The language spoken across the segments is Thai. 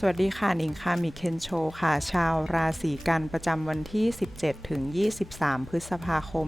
สวัสดีค่ะหนิงค่ะมิเคนโชค่ะ ชาวราศีกันประจำวันที่ 17 ถึง 23 พฤษภาคม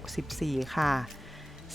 2564 ค่ะ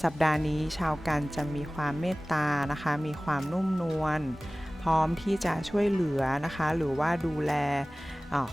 สัปดาห์นี้ชาวกันจะมีความเมตตานะคะ มีความนุ่มนวล พร้อมที่จะช่วยเหลือนะคะ หรือว่าดูแล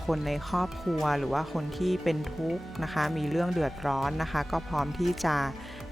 คนในครอบครัว หรือว่าคนที่เป็นทุกข์นะคะ มีเรื่องเดือดร้อนนะคะ ก็พร้อมที่จะ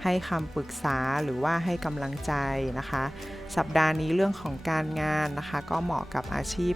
ให้คำปรึกษาหรือว่าให้กำลังใจนะคะ สัปดาห์นี้เรื่องของการงานนะคะ ก็เหมาะกับอาชีพ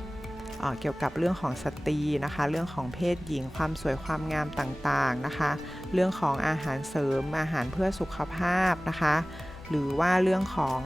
เเกี่ยวกับเรื่องของสตรีนะคะ เรื่องของเพศหญิง ความสวยความงามต่างๆนะคะ เรื่องของอาหารเสริมอาหารเพื่อสุขภาพนะคะ หรือว่าเรื่องของ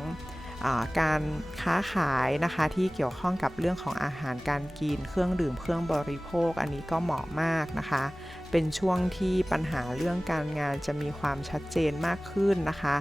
การค้าขายนะคะที่เกี่ยวข้องกับเรื่องของอาหารการกิน เครื่องดื่มเครื่องบริโภค อันนี้ก็เหมาะมากนะคะ เป็นช่วงที่ปัญหาเรื่องการงานจะมีความชัดเจนมากขึ้นนะคะ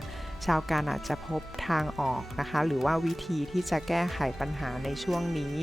ชาวการอาจจะพบทางออกนะคะ หรือว่าวิธีที่จะแก้ไขปัญหาในช่วงนี้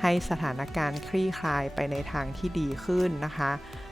ให้สถานการณ์คลี่คลายไปในทางที่ดีขึ้นนะคะ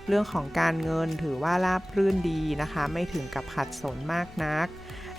เรื่องของการเงินถือว่าราบรื่นดีนะคะ ไม่ถึงกับขัดสนมากนัก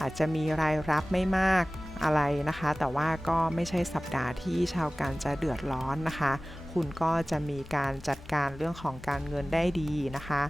อาจจะมีรายรับไม่มาก อะไรนะคะ แต่ว่าก็ไม่ใช่สัปดาห์ที่ชาวการจะเดือดร้อนนะคะ คุณก็จะมีการจัดการเรื่องของการเงินได้ดีนะคะ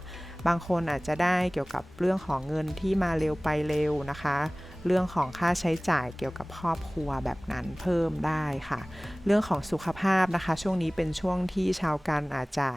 บางคนอาจจะได้เกี่ยวกับเรื่องของเงินที่มาเร็วไปเร็วนะคะ เรื่องของค่าใช้จ่ายเกี่ยวกับครอบครัวแบบนั้นเพิ่มได้ค่ะ เรื่องของสุขภาพนะคะ ช่วงนี้เป็นช่วงที่ชาวกันอาจจะ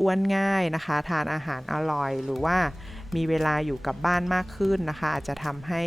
อ้วนง่ายนะคะ ทานอาหารอร่อยหรือว่ามีเวลาอยู่กับบ้านมากขึ้นนะคะ อาจจะทำให้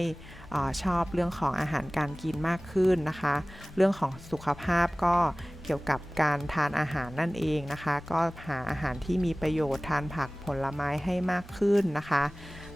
อชอบเรื่องของอาหารการกินมากขึ้นนะคะ เรื่องของสุขภาพก็เกี่ยวกับการทานอาหารนั่นเองนะคะ ก็หาอาหารที่มีประโยชน์ทานผักผลไม้ให้มากขึ้นนะคะ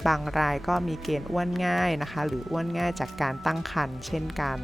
บางรายก็มีเกณฑ์อ้วนง่ายนะคะ หรืออ้วนง่ายจากการตั้งครรภ์เช่นกัน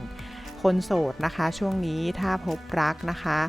คนโสดนะคะ ช่วงนี้ถ้าพบรักนะคะ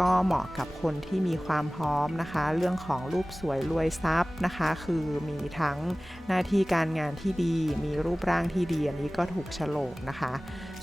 ก็เหมาะกับคนที่มีความพร้อมนะคะ เรื่องของรูปสวยรวยทรัพย์นะคะ คือมีทั้งหน้าที่การงานที่ดี มีรูปร่างที่ดีอันนี้ก็ถูกฉลกนะคะ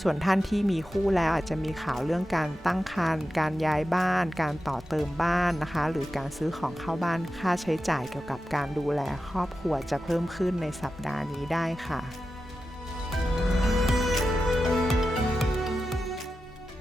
ส่วนท่านที่มีคู่แล้วอาจจะมีข่าวเรื่องการตั้งครรภ์การย้ายบ้าน การต่อเติมบ้านนะคะ หรือการซื้อของเข้าบ้านค่าใช้จ่ายเกี่ยวกับการดูแลครอบครัวจะเพิ่มขึ้นในสัปดาห์นี้ได้ค่ะ